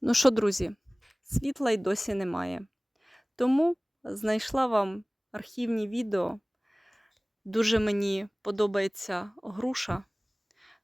Ну що, друзі, світла й досі немає. Тому знайшла вам архівні відео. Дуже мені подобається груша,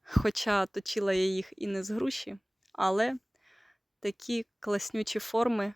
хоча точила я їх і не з груші, але такі класнючі форми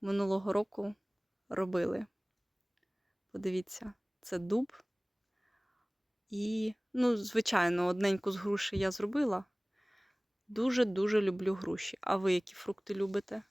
минулого року робили. Подивіться, це дуб. І, ну, звичайно, одненьку з груші я зробила. Дуже-дуже люблю груші. А ви які фрукти любите?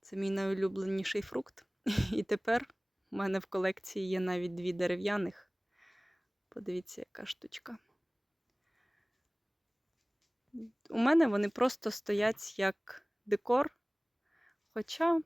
Це мій найулюбленіший фрукт. І тепер у мене в колекції є навіть дві дерев'яних. Подивіться, яка штучка. У мене вони просто стоять як декор. Хоча,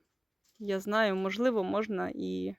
я знаю, можливо, можна і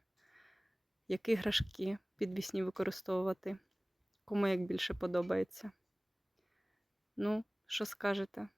як іграшки підвісні використовувати. Кому як більше подобається. Ну, що скажете?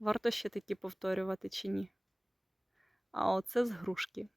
Варто ще такі повторювати чи ні? А оце з грушки.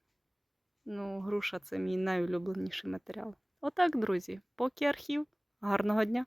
Ну, груша це мій найулюбленіший матеріал. Отак, друзі, поки архів. Гарного дня!